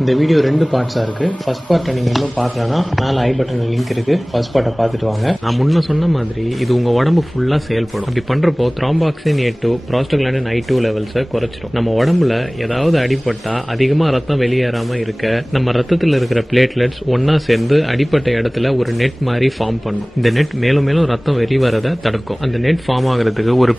இந்த வீடியோ ரெண்டு பார்ட்ஸா இருக்கு. ஃபர்ஸ்ட் பார்ட்டை நீங்க இன்னும் பார்க்கலனா மேல ஐ பட்டன் லிங்க் இருக்கு. ஃபர்ஸ்ட் பார்ட்டை பார்த்துட்டு வாங்க. நான் முன்ன சொன்ன மாதிரி இது உங்க உடம்பு ஃபுல்லா செயல்படும். அப்படி பண்றப்போ thromboxane A two prostaglandin I two லெவல்ஸை குறைச்சிடும். நம்ம உடம்புல ஏதாவது அடிபட்டா அதிகமா ரத்தம் வெளியேறாம இருக்க நம்ம ரத்தத்துல இருக்கிற பிளேட்லெட்ஸ் ஒன்னா சேர்ந்து அடிப்பட்ட இடத்துல ஒரு நெட் மாதிரி ஃபார்ம் பண்ணும். இந்த நெட் மேலும் மேலும் ரத்தம் வெறி வரதை தடுக்கும். அந்த நெட் ஃபார்ம் ஆகிறதுக்கு ஒரு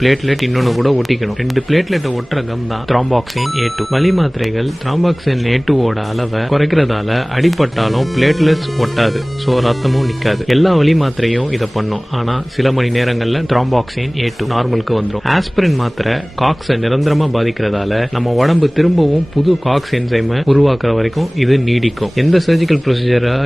பிளேட்லெட் இன்னொன்னு கூட ஒட்டிக்கணும். ரெண்டு பிளேட்லெட்டை ஒட்டுற கம் தான் த்ராம்பாக்சின் ஏ டூ வலி மாத்திரைகள் த்ராம்பாக்சின் ஏ டூவோட அளவை குறைக்கிறதால அடிபட்டாலும் பிளேட்லெட்ஸ் ஒட்டாது. சோ ரத்தமும் நிக்காது. எல்லா வழி மாத்திரையும் இதை பண்ணும். ஆனா சில மணி நேரங்கள்ல த்ராம்பாக்சின் ஏ டூ நார்மலுக்கு வந்துடும் ஆஸ்பிரின் மாத்திரை காக்ஸை நிரந்தரமா பாதிக்கிறதால நம்ம உடம்பு திரும்பவும் புது காக்ஸ் என்சைமை உருவாக்குற வரைக்கும் இது நீடிக்கும். எந்த சர்ஜிக்கல் ப்ரொசீஜரா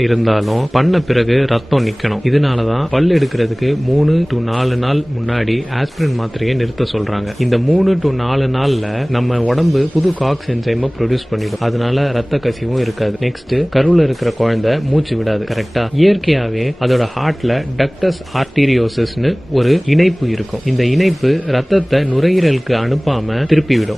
இருந்தாலும் பண்ண பிறகு ரத்தம் நிக்கணும். இதனாலதான் பல் எடுக்கிறதுக்கு மூணு டு நாலு நாள் முன்னாடி ஆஸ்பிரின் மாத்திரையை நிறுத்த சொல்றாங்க. இந்த மூணு டு நாலு நாள்ல நம்ம உடம்பு புது காக்ஸ் என்சைமை ப்ரொடியூஸ் பண்ணிடும். அதனால ரத்த கசிவும் இருக்காது. நெக்ஸ்ட் கருவுல இருக்கிற குழந்தை மூச்சு விடாது. கரெக்டா இயற்கையாவே அதோட ஹார்ட்ல டக்டஸ் ஆர்டீரியோசிஸ்னு ஒரு இணைப்பு இருக்கும். இந்த இணைப்பு ரத்தத்தை நுரையீரலுக்கு அனுப்பாம திருப்பிவிடும்.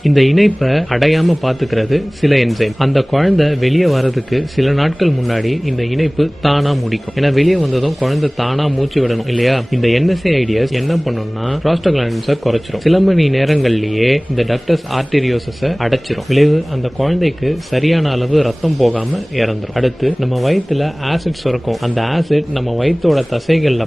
இந்த இணைப்பை அடையாம பாத்துக்கிறது சில என்சைம் அந்த குழந்தை வெளியே வர்றதுக்கு சில நாட்கள் முன்னாடி இந்த இணைப்பு தானா முடிக்கும். ஏன்னா வெளியே வந்ததும் குழந்தை தானா மூச்சு விடணும் இல்லையா? இந்த என்எஸ்ஏ ஐடியாஸ் என்ன பண்ணும்னா ப்ராஸ்டோகிளாண்டன்ஸை குறைச்சிரும். சில மணி நேரங்கள்லயே இந்த டக்டஸ் ஆர்டீரியோசிஸ அடைச்சிரும். விளைவு அந்த குழந்தைக்கு சரியான அளவு ரத்தம் போகாம இறந்துரும். அடுத்து நம்ம வயிற்றுல ஆசிட் சுரக்கும். அந்த ஆசிட் நம்ம வயிற்றோட தசைகள்ல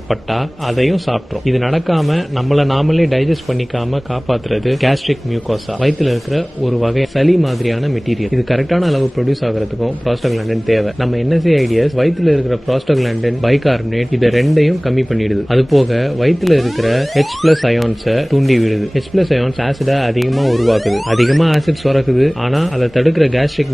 பட்டா அதையும் சாப்பிட்றோம் இது நடக்காம நம்மள நாமளே டைஜஸ்ட் பண்ணிக்காம காப்பாத்துறது கேஸ்ட்ரிக் மியூகோசா வயிற்றுல இருக்கிற ஒரு வகை சளி மாதிரியான மெட்டீரியல் இது கரெக்டான அளவு ப்ரொடியூஸ் ஆகிறதுக்கும் ப்ராஸ்டோகிளாண்டின் தேவை. நம்ம என்எஸ்ஏ ஐடியாஸ் வயிற்றுல இருக்கிற ப்ராஸ்டோகிளாண்டின் பைகார்பனேட் இதை ரெண்டையும் கம்மி பண்ணிடுது. அது போக வயிற்றுல இருக்கிற ஹெச் பிளஸ் அயான்ஸை தூண்டி விடுது. ஹெச் பிளஸ் அயான்ஸ் ஆசிடா அதிகமா உருவாக்குது. அதிகமா ஆசிட் சுரக்குது. ஆனா அதை தடுக்கிற கேஸ்ட்ரிக்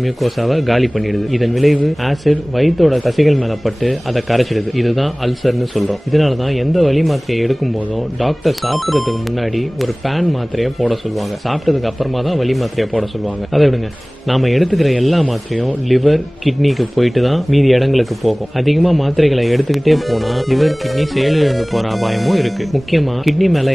மியூகோசாவை காலி பண்ணிடுது. இதன் விளைவு ஆசிட் வயிற்றோட தசைகள் மேல பட்டு அதை கரைச்சிடுது. இதுதான் அல்சர்னு சொல்றோம். இதனாலதான் எந்த வலி மாத்திரையை எடுக்கும் போதும் டாக்டர் சாப்பிடுறதுக்கு முன்னாடி ஒரு பேன் மாத்திரையை போட சொல்லுவாங்க. சாப்பிட்டதுக்கு அப்புறமா தான் வலி மாத்திரையை போட சொல்லுவாங்க. அதை விடுங்க. நாம எடுத்துக்கிற எல்லா மாத்திரையும் லிவர் கிட்னிக்கு போயிட்டு தான் மீதி இடங்களுக்கு போகும். அதிகமா மாத்திரைகளை எடுத்துக்கிட்டே போனா லிவர் கிட்னி செயலிழந்து போற அபாயமும் இருக்கு. முக்கியமா கிட்னி மேல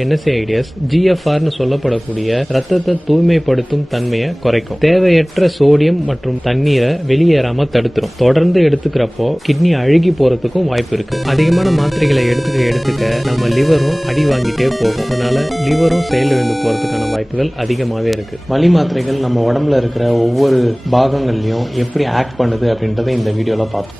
என்எஸ்ஏ ஐடியாஸ் ஜிஎஃப்ஆர்னு சொல்லப்படக்கூடிய ரத்தத்தை தூய்மைப்படுத்தும் தன்மையை குறைக்கும். தேவையற்ற சோடியம் மற்றும் தண்ணீர் வெளியேறாம தடுத்துரும். தொடர்ந்து எடுத்துக்கிறப்போ கிட்னி அழுகி போறதுக்கும் வாய்ப்பு இருக்கு. அதிகமான மாத்திரைகளை எடுத்துக்க எடுத்துக்க நம்ம லிவரும் அடி வாங்கிட்டே போகும். அதனால லிவரும் செயலிழந்து போறதுக்கான வாய்ப்புகள் அதிகமாவே இருக்கு. வலி மாத்திரைகள் நம்ம உடம்புல இருக்கிற ஒவ்வொரு பாகங்கள்லயும் எப்படி ஆக்ட் பண்ணுது அப்படின்றத இந்த வீடியோல பார்த்தோம்.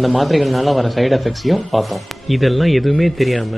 அந்த மாத்திரைகள்னால வர சைடு எஃபெக்ட்ஸையும் பார்த்தோம். இதெல்லாம் எதுவுமே தெரியாம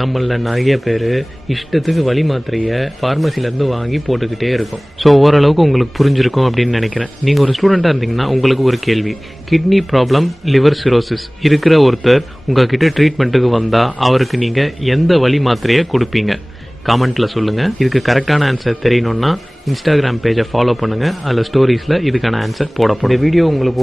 நம்மள நிறைய பேர் இஷ்டத்துக்கு வலி மாத்திரையை பார்மசில இருந்து வாங்கி போட்டுக்கிட்டே இருக்கும். ஸோ ஓரளவுக்கு உங்களுக்கு புரிஞ்சிருக்கும் அப்படின்னு நினைக்கிறேன். நீங்க ஒரு ஸ்டூடெண்டா இருந்தீங்கன்னா உங்களுக்கு ஒரு கேள்வி. கிட்னி ப்ராப்ளம் லிவர் சிரோசிஸ் இருக்கிற ஒருத்தர் உங்ககிட்ட ட்ரீட்மெண்ட்டுக்கு வந்தா அவருக்கு நீங்க எந்த வழி மாத்திரையை கொடுப்பீங்க? கமெண்ட்ல சொல்லுங்க. இதுக்கு கரெக்டான ஆன்சர் தெரியணும்னா இன்ஸ்டாகிராம் பேஜை ஃபாலோ பண்ணுங்க. அதில் ஸ்டோரிஸ்ல இதுக்கான ஆன்சர் போடப்படும். இந்த வீடியோ உங்களுக்கு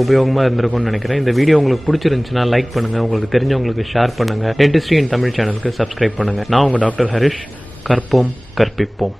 உபயோகமாக இருந்திருக்கும்னு நினைக்கிறேன். இந்த வீடியோ உங்களுக்கு பிடிச்சிருந்துச்சுன்னா லைக் பண்ணுங்க. உங்களுக்கு தெரிஞ்சவங்களுக்கு ஷேர் பண்ணுங்க. டென்டிஸ்ட்ரி இன் தமிழ் சேனலுக்கு சப்ஸ்கிரைப் பண்ணுங்க. நான் உங்க டாக்டர் ஹரிஷ். கற்போம் கற்பிப்போம்.